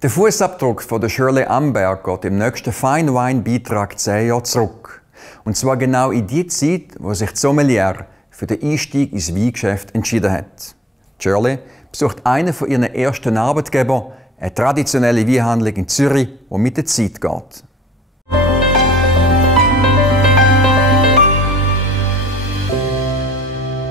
Der Fußabdruck von der Shirley Amberg geht im nächsten Fine Wine Beitrag zehn Jahre zurück. Und zwar genau in die Zeit, wo sich die Sommelier für den Einstieg ins Weingeschäft entschieden hat. Shirley besucht einen von ihren ersten Arbeitgeber, eine traditionelle Weinhandlung in Zürich, die mit der Zeit geht.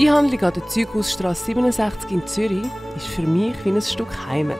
Die Weinhandlung an der Zeughausstrasse 67 in Zürich ist für mich wie ein Stück Heimat.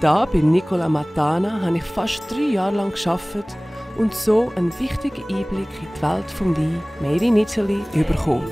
Da beim Nicola Matana habe ich fast drei Jahre lang gearbeitet und so einen wichtigen Einblick in die Welt des Wein Made in Italy bekommen.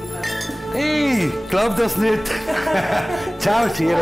Hey, glaub das nicht. Ciao, Sire.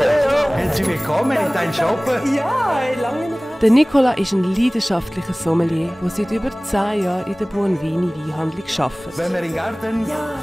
Herzlich willkommen in deinem Shop. Ja, lange nicht mehr. Der Nicola ist ein leidenschaftlicher Sommelier, der seit über zehn Jahren in der Buonvini Weinhandlung arbeitet. Wenn wir in den Garten... Ja,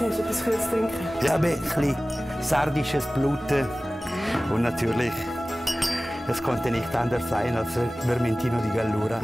Willst du etwas Kühles trinken? Ja, ein bisschen sardisches Blut. Und natürlich, es konnte nicht anders sein als Vermentino di Gallura.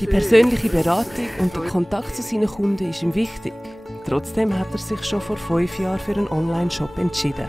Die persönliche Beratung und der Kontakt zu seinen Kunden ist ihm wichtig. Trotzdem hat er sich schon vor fünf Jahren für einen Online-Shop entschieden.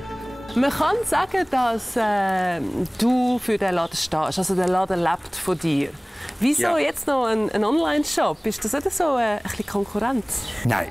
Man kann sagen, dass äh, du für den Laden stehst. Also der Laden lebt von dir. Wieso Ja. jetzt noch ein, ein Online-Shop? Ist das nicht so äh, ein bisschen Konkurrenz? Nein,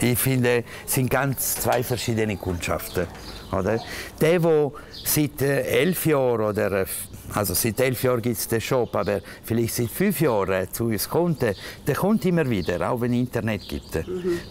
ich finde, es sind ganz zwei verschiedene Kundschaften. Oder? Der, der seit äh, elf Jahren oder äh, also seit elf Jahren gibt es den Shop, aber vielleicht seit fünf Jahren äh, zu uns kommt, der kommt immer wieder, auch wenn es Internet gibt.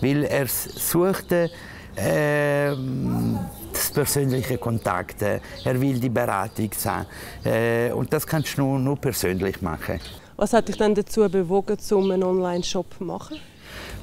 Weil er sucht äh, ähm, das persönliche Kontakt, er will die Beratung sehen. Äh, und das kannst du nur, nur persönlich machen. Was hat dich dann dazu bewogen, um einen Online-Shop zu machen?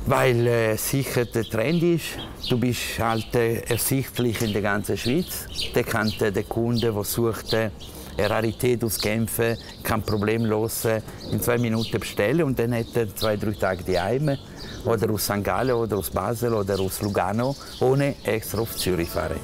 Weil äh, sicher der Trend ist, du bist halt äh, ersichtlich in der ganzen Schweiz. Der kann äh, der Kunde, der sucht, äh, eine Rarität aus Genfen, kann problemlos äh, in zwei Minuten bestellen und dann hat er zwei, drei Tage die Heime oder aus St. Gallen oder aus Basel oder aus Lugano, ohne extra auf Zürich fahren.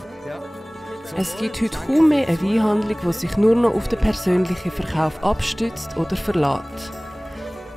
Es gibt heute kaum mehr eine Weinhandlung, die sich nur noch auf den persönlichen Verkauf abstützt oder verlässt.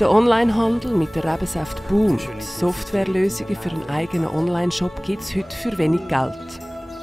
Der Onlinehandel mit der Rebensaft boomt. Softwarelösungen für einen eigenen Online-Shop gibt es heute für wenig Geld.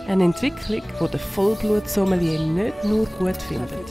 Eine Entwicklung, die der Vollblut-Sommelier nicht nur gut findet.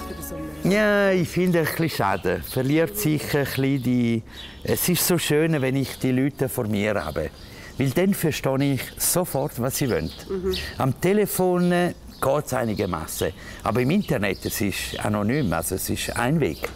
Ja, ich finde es ein bisschen schade. Verliert sich ein bisschen die. Es ist so schön, wenn ich die Leute vor mir habe. Weil dann verstehe ich sofort, was sie wollen. Am Telefon geht es einigermaßen. Aber im Internet es ist anonym, also es ist ein Weg.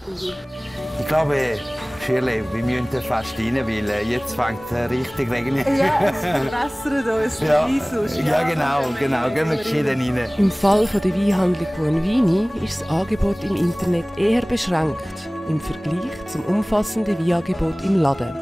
Ich glaube, Shirley, wir müssen fast rein, weil äh, jetzt fängt es richtig Regen an. Ja, es verbessert uns Ja, ja, genau, genau. Gehen wir geschieden rein. Im Fall von der Weinhandlung Buonvini ist das Angebot im Internet eher beschränkt im Vergleich zum umfassenden Weinangebot im Laden.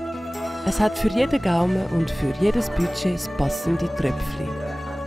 Es hat für jeden Gaumen und für jedes Budget das passende Tröpfchen.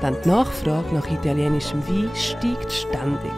Denn die Nachfrage nach italienischem Wein steigt ständig.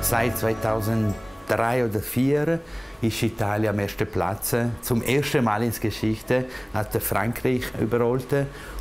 Seit 2003 oder 2004 ist Italien am ersten Platz. Zum ersten Mal in der Geschichte hat Frankreich überholt.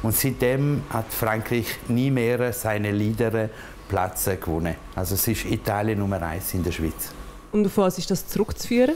Und seitdem hat Frankreich nie mehr seine Lieder Platz gewonnen. Also es ist Italien Nummer eins in der Schweiz. Und auf was ist das zurückzuführen?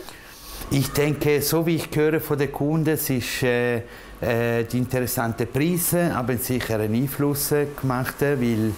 Ich denke, so wie ich höre von den Kunden, es ist äh, äh, die interessante Preise haben sicher einen Einfluss äh, gemacht, weil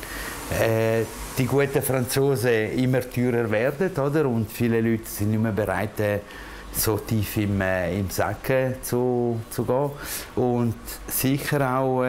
äh, die guten Franzosen immer teurer werden, oder? Und viele Leute sind nicht mehr bereit, äh, so tief im, äh, im Sack äh, zu, zu gehen. Und sicher auch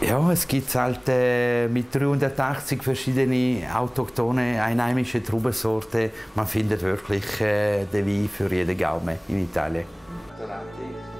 ja, es gibt halt mit 380 verschiedene autochtone einheimische Traubensorten. Man findet wirklich den Wein für jeden Gaumen in Italien.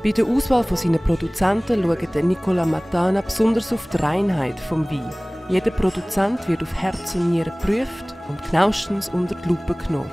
Bei der Auswahl von seinen Produzenten schaut Nicola Matana besonders auf die Reinheit vom Wein. Jeder Produzent wird auf Herz und Nieren geprüft und genauestens unter die Lupe genommen.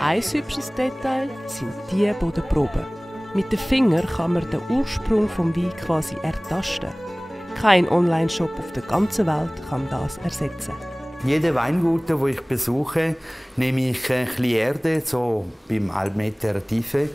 Ein hübsches Detail sind die Bodenproben. Mit den Fingern kann man den Ursprung vom Wein quasi ertasten. Kein Online-Shop auf der ganzen Welt kann das ersetzen. Jede Weingut, wo ich besuche, nehme ich ein bisschen Erde, so beim halben Meter Tiefe,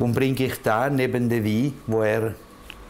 und bringe ich da neben den Wein, wo er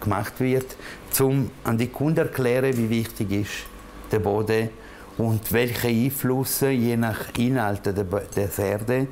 gemacht wird, um an die Kunden erklären, wie wichtig ist der Boden und welche Einflüsse je nach Inhalt der, der Erde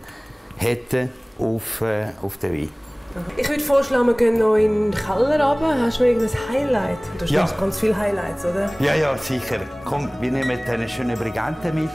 hätte auf, äh, auf den Wein. Ich würde vorschlagen, wir gehen noch in den Keller runter. Hast du noch irgendein Highlight? Du hast Ja. ganz viele Highlights, oder? Ja, ja, sicher. Komm, wir nehmen eine schöne Brigante mit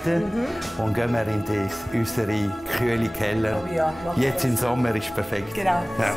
und gehen wir in das, unsere kühle Keller. Oh ja, Jetzt das. im Sommer ist perfekt. Genau, Ja.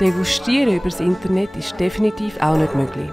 Degustieren übers Internet ist definitiv auch nicht möglich.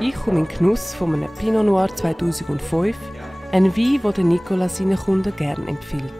Ich komme in den Genuss von einem Pinot Noir 2005, ein Wein, den der Nicola seinen Kunden gerne empfiehlt.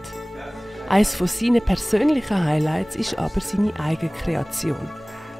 Eines von seinen persönlichen Highlights ist aber seine eigene Kreation,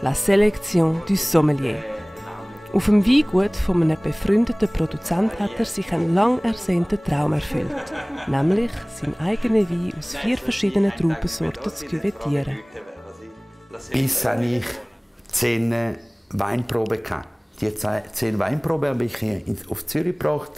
La Sélection du Sommelier. Auf dem Weingut von einem befreundeten Produzent hat er sich einen lang ersehnten Traum erfüllt, nämlich seinen eigenen Wein aus vier verschiedenen Traubensorten zu küvettieren. Bis habe ich zehn Weinproben gehabt. Die ze- zehn Weinproben habe ich auf Zürich gebracht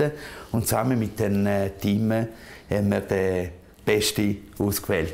und zusammen mit dem äh, Team haben wir den besten ausgewählt.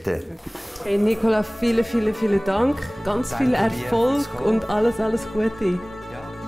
Hey Nicola, vielen, vielen, vielen Dank. Ganz viel Danke dir. Erfolg und alles, alles Gute.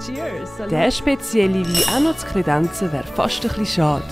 Cheers! Der spezielle Wein auch noch zu kredenzen wäre fast ein bisschen schade.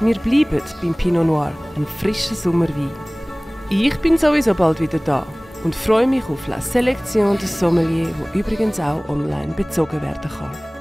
Wir bleiben beim Pinot Noir, ein frischer Sommerwein. Ich bin sowieso bald wieder da und freue mich auf La Sélection des Sommelier, wo übrigens auch online bezogen werden kann.